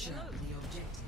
Capture the objective.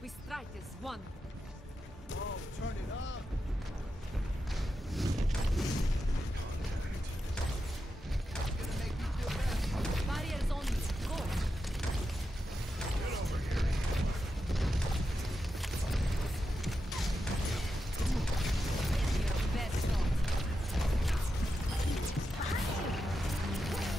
We strike as one. Oh, turn it up!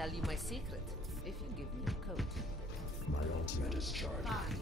tell you my secret if you give me a coat. My ultimate is charged. Five,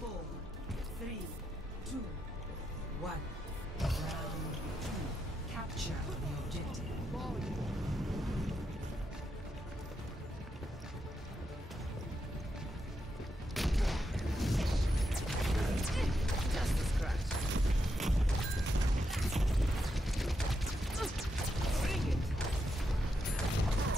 four, three, two, one.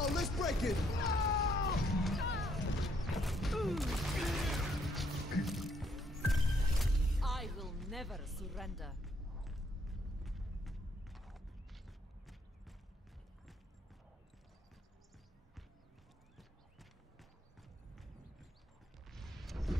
Oh, let's break it. I will never surrender.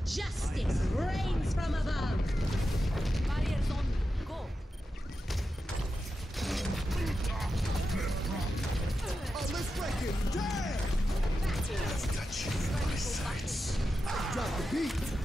Justice reigns from above. Barriers on let's break it. Damn. Drop the beat.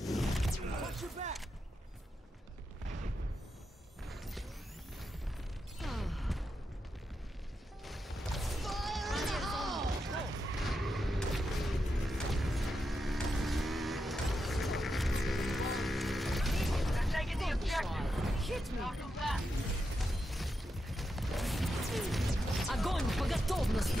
Огонь по готовности.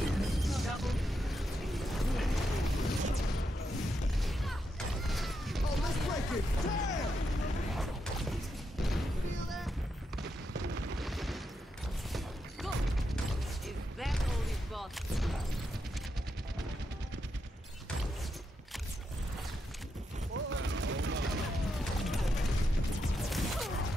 Oh, let's break it.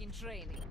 In training.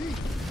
Let's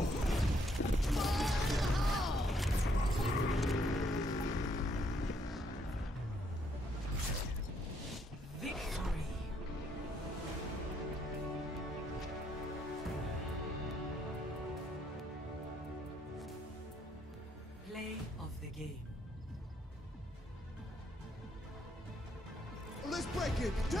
Let's break it. Damn.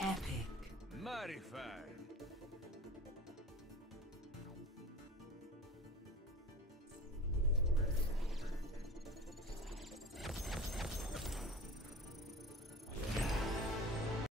Epic. Mighty fine.